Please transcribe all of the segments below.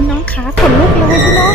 ี่น้องขาขนลุกเลยพี่น้อง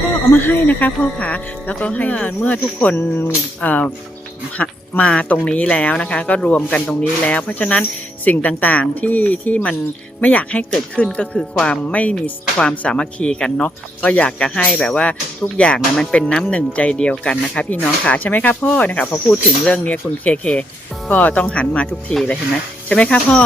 พ่อเอามาให้นะคะพ่อขาแล้วก็ให้เมื่อทุกคนมาตรงนี้แล้วนะคะ ก็รวมกันตรงนี้แล้ว เพราะฉะนั้นสิ่งต่างๆที่ที่มันไม่อยากให้เกิดขึ้นก็คือความไม่มีความสามัคคีกันเนาะก็อยากจะให้แบบว่าทุกอย่างมันเป็นน้ำหนึ่งใจเดียวกันนะคะ พี่น้องขาใช่ไหมคะพ่อนะคะพอพูดถึงเรื่องนี้คุณเคเคพ่อต้องหันมาทุกทีเลยเห็นไหมใช่ไหมคะพ่อ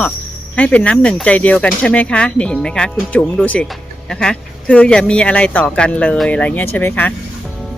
ให้เป็นน้ำหนึ่งใจเดียวกันใช่ไหมคะ นี่เห็นไหมคะ คุณจุ๋มดูสิ นะคะ คืออย่ามีอะไรต่อกันเลยอะไรเงี้ยใช่ไหมคะ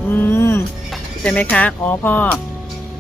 อืมใช่ไหมคะ อ๋อพ่อ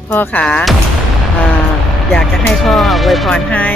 พ่อขาอยากจะให้พ่ออวยพรให้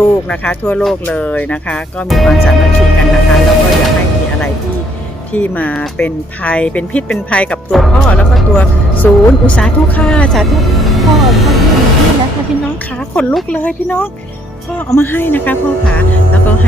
ลูกๆนะคะ ทั่วโลกเลยนะคะ ก็มีความสามัคคีกันนะคะ แล้วก็อยากให้มีอะไรที่ที่มาเป็นภัยเป็นพิษเป็นภัยกับตัวพ่อแล้วก็ตัวศูนย์อุตสาธุกค่ะสาธุพ่อพ่อที่นี่นะคะพี่น้องขาขนลุกเลยพี่น้องพ่อเอามาให้นะคะพ่อขาแล้วก็ให้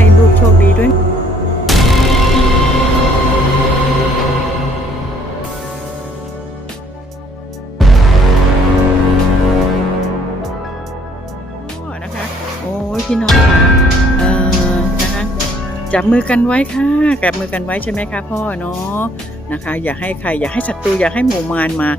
โอ้ยพี่น้องคะเออนะคะจับมือกันไว้ค่ะจับมือกันไว้ใช่ไหมคะพ่อเนาะนะคะ อย่าให้ใคร อย่าให้ศัตรูอย่าให้หมู่มารมา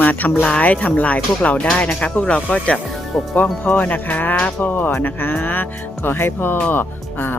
มาทำร้ายทำลายพวกเราได้นะคะ พวกเราก็จะปกป้องพ่อนะคะ พ่อนะคะ ขอให้พ่อ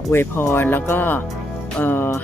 อวยพรแล้วก็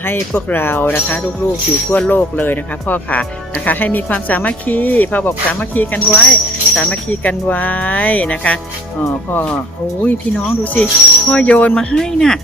ให้พวกเรานะคะลูกๆอยู่ทั่วโลกเลยนะคะ พ่อค่ะนะคะ ให้มีความสามัคคีพ่อบอกสามัคคีกันไว้ สามัคคีกันไว้นะคะออพ่อโอ้ยพี่น้องดูสิพ่อโยนมาให้น่ะ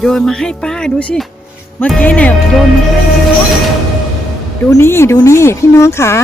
โยนมาให้ป้าดูสิเมื่อกี้เนี่ยโยนมาให้พี่น้องดูนี่ดูนี่พี่น้องค่ะ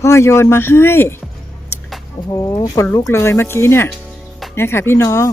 พ่อโยนมาให้โอ้โหขนลุกเลยเมื่อกี้เนี่ยเนี่ยค่ะ พี่น้อง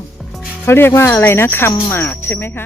เขาเรียกว่าอะไรนะคำหมากใช่ไหมคะ